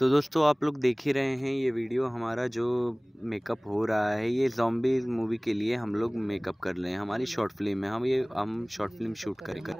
तो दोस्तों, आप लोग देख ही रहे हैं ये वीडियो हमारा जो मेकअप हो रहा है, ये जॉम्बी मूवी के लिए हम लोग मेकअप कर रहे हैं। हमारी शॉर्ट फ़िल्म है, हम ये, हम शॉर्ट फ़िल्म शूट करें कर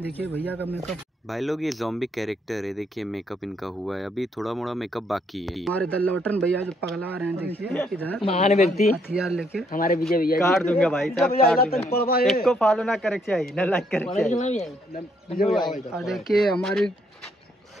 देखिए भैया का मेकअप भाई लोग ये जॉम्बी कैरेक्टर है देखिए मेकअप इनका हुआ है अभी थोड़ा मोड़ा मेकअप बाकी है। हमारे इधर लौटन भैया जो पगला रहे हैं देखिए इधर। महान व्यक्ति। हथियार लेके। हमारे विजय भैया काट दूँगा भाई साहब काट दूँगा। एक को फॉलो ना करे चाहिए ना लाइक करे चाहिए और देखिए हमारी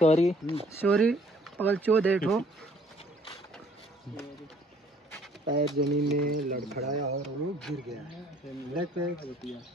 सॉरी सॉरी पगल चोद है ठो पैर ज़मीन में लड़खड़ाया और वो गिर गया।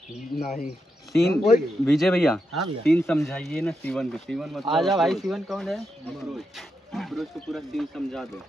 नहीं। सीन विजय भैया हाँ सीन समझाइए ना सीवन को। सीवन मतलब आजा भाई शिवन कौन है? अफरोज। को पूरा सीन समझा दो।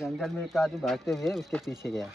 जंगल में एक आदमी भागते हुए उसके पीछे गया।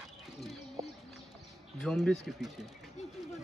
जोम्बिस के पीछे।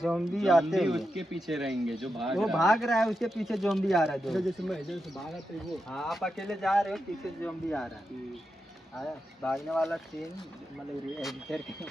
जोम्बी आते हुए। उसके पीछे रहेंगे जो भाग वो भाग रहा है उसके पीछे जोम्बी आ रहा है जो जैसे मैं जैसे भागा था वो हाँ आप अकेले जा रहे हो पीछे जोम्बी आ रहा है। आया। भागने वाला सीन मतलब एडिटर के।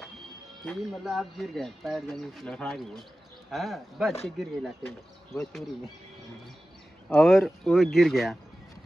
मतलब आप गिर गए पैर ज़मीन से। लड़ा गए हाँ बच गिर गए लाते भोजपुरी में। और वो गिर गया।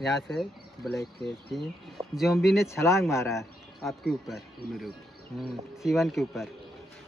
यहाँ से ब्लैक के सीन जोम्बी ने छलांग मारा है आपके ऊपर। मेरे ऊपर। सीवन के ऊपर।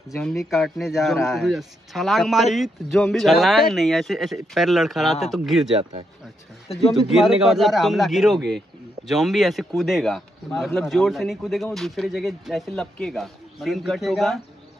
जोम्बी काटने जा रहा है। छलांग मारी जोम्बी छलांग नहीं ऐसे ऐसे पैर लड़खड़ाते हाँ। तो गिर जाता है। अच्छा। तो तो गिरने का मतलब तुम गिरोगे। जॉम्बी ऐसे कूदेगा। मतलब ज़ोर से नहीं कूदेगा वो दूसरी जगह ऐसे लपकेगा। सीन कट होगा।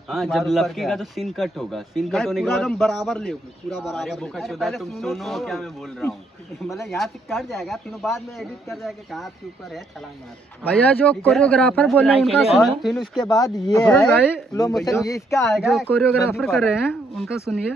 हाँ जब लपकेगा तो सीन कट होगा। सीन कट होने के बाद बराबर ले पूरा अरे बोका अरे चौदह तुम सुनो तो। क्या मैं बोल रहा हूँ। मतलब यहाँ से कट जाएगा फिर बाद में एडिट कर जाएगा कहाँ ऊपर है छलांग मार। भैया जो कोरियोग्राफर बोल रहे हैं उनका सुनो। फिर उसके बाद ये है ये इसका आएगा जो कोरियोग्राफर कर रहे हैं उनका सुनिए।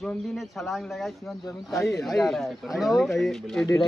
जोम्बी ने छलांग लगाई शिवन जोम्बी काटने जा रहा है।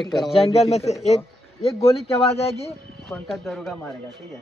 तो जंगल में से एक एक गोली की आवाज़ आएगी पंकज दरोगा मारेगा ठीक है?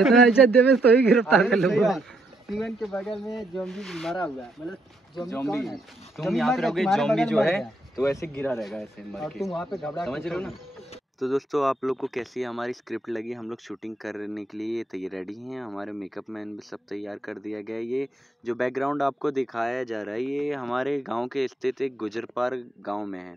इतना इज़्ज़त देवे तो ही गिरफ़्तार कर लोगे शिवन के बगल में जोम्बी मरा हुआ है। मतलब जोम्बी तुम यहाँ पे रहोगे जॉम्बी जो है तो ऐसे गिरा रहेगा ऐसे मर के। तुम वहाँ पे घबरा समझ रहे हो ना? तो दोस्तों आप लोग को कैसी हमारी स्क्रिप्ट लगी? हम लोग शूटिंग करने के लिए तैयार रेडी हैं। हमारे मेकअप मैन भी सब तैयार कर दिया गया है। ये जो बैकग्राउंड आपको दिखाया जा रहा है ये हमारे गाँव के स्थित एक गुजरपार गाँव में है।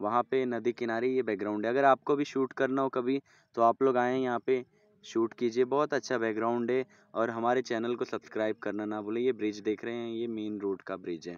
वहाँ पे नदी किनारे ये बैकग्राउंड है। अगर आपको भी शूट करना हो कभी तो आप लोग आएँ यहाँ पे, शूट कीजिए। बहुत अच्छा बैकग्राउंड है और हमारे चैनल को सब्सक्राइब करना ना भूलें। ये ब्रिज देख रहे हैं, ये मेन रोड का ब्रिज है।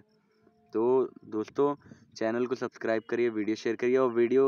तो दोस्तों, चैनल को सब्सक्राइब करिए, वीडियो शेयर करिए और वीडियो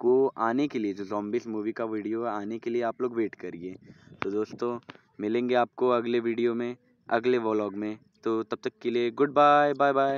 को आने के लिए, जो जॉम्बिस मूवी का वीडियो है, आने के लिए आप लोग वेट करिए। तो दोस्तों, मिलेंगे आपको अगले वीडियो में, अगले व्लॉग में। तो तब तक के लिए, गुड बाय बाय बाय।